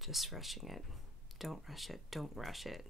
just rushing it. Don't rush it. Don't rush it.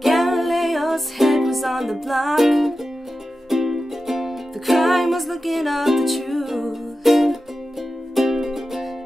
Galileo's head was on the block. The crime was looking up the truth.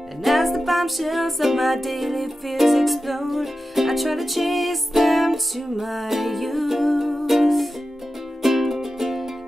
And as the bombshells of my daily fears explode, I try to chase them to my youth.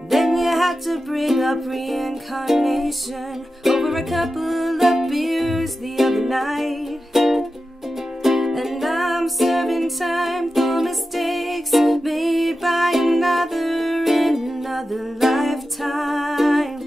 Then you had to bring up reincarnation over a couple of beers the other night. And I'm serving time for mistakes made by another in another lifetime.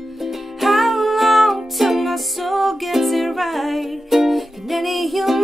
How long till my soul gets it right? Can any human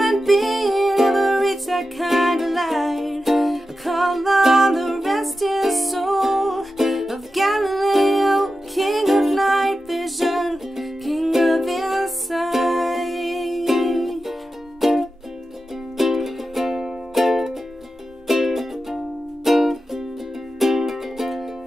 Call on the resting soul of Galileo, king of night vision, king of insight.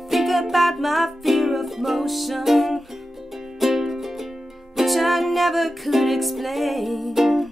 Think about my fear of motion, which I never could explain.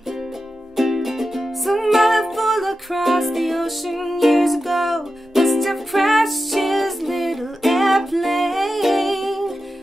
Across the ocean years ago must have crashed his little airplane.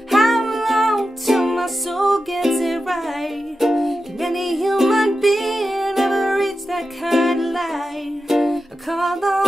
How long till my soul gets it right? Can any human being ever reach that kind of light? I call on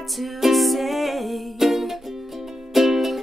got to say.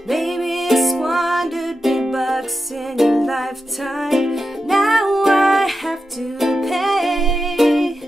Maybe you squandered big bucks in your lifetime. Now I have to pay.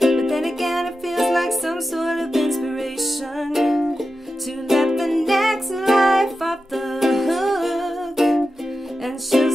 But then again, it feels like some sort of inspiration to let the next life off the hook. And she'll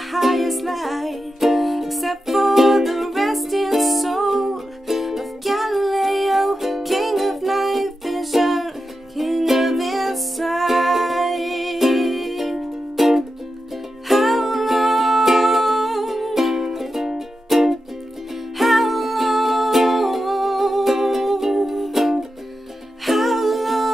highest light?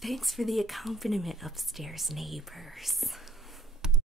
Thanks for the accompaniment, upstairs neighbors.